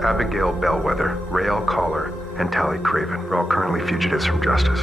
Abigail Bellwether, Raelle Collar, and Tally Craven are all currently fugitives from justice.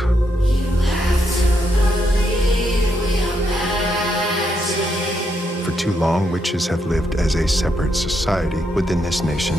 For too long, witches have lived as a separate society within this nation.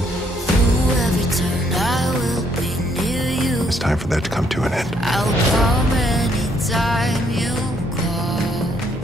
It's time for that to come to an end.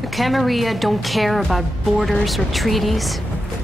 The Camarilla don't care about borders or treaties.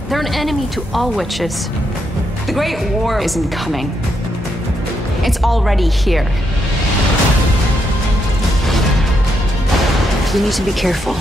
They're an enemy to all witches. The Great War isn't coming. It's already here. We need to be careful.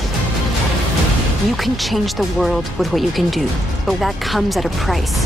You can change the world with what you can do, but that comes at a price.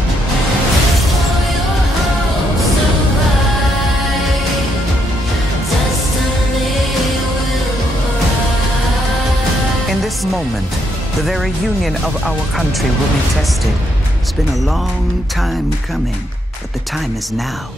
In this moment, the very union of our country will be tested. It's been a long time coming, but the time is now.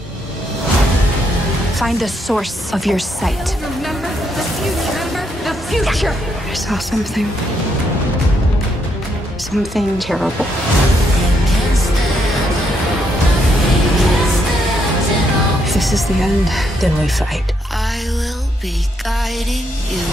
Find the source of your sight. Remember the future. Remember the future. I saw something. Something terrible. If this is the end, then we fight. I will be guiding you.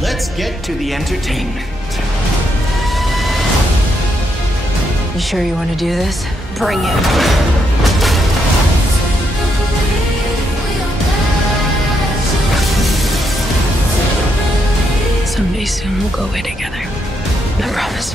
Let's get to the entertainment. You sure you want to do this? Bring it. Someday soon we'll go away together. I promise.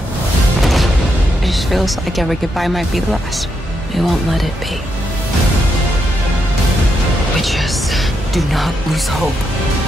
It just feels like every goodbye might be the last. We won't let it be. We just do not lose hope.